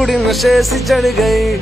कुड़ी नशे सी चढ़ गई,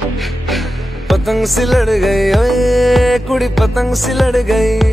पतंग सी लड़ गई, ओए, कुड़ी पतंग सी लड़ गई,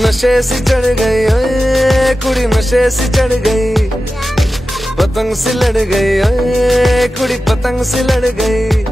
नशे सी चढ़ गई, ओए, कुड़ी नशे सी चढ़ गई, पतंग सी लड़ गई, ओए, कुड़ी पतंग सी लड़ गई।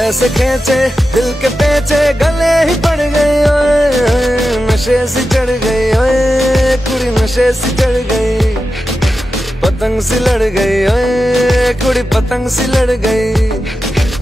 ऐसे खेचे, दिल के पेचे, गले ही पड़ गए, ओए नशे सी चढ़ गई, ओए, कुड़ी नशे सी चढ़ गई, पतंग सी लड़ गई, ओए कुड़ी पतंग सी लड़ गई।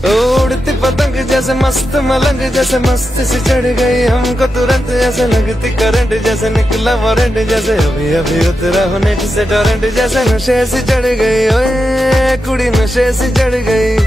उड़ती पतंग जैसे मस्त मलंग, जैसे मस्त सी चढ़ गई। हमको तुरंत ऐसे लगती करंट जैसे निकला वारंट जैसे अभी अभी उतरा होने से टोरेंट जैसे नशे से चढ़ गई। ओए कुड़ी नशे से चढ़ गई।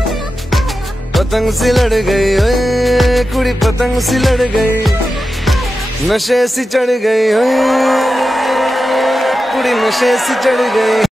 पतंग सी लड़ गई, ओए कुड़ी पतंग सी लड़ गई। नशे सी चढ़ गई, ओए कुड़ी नशे से चढ़ गई।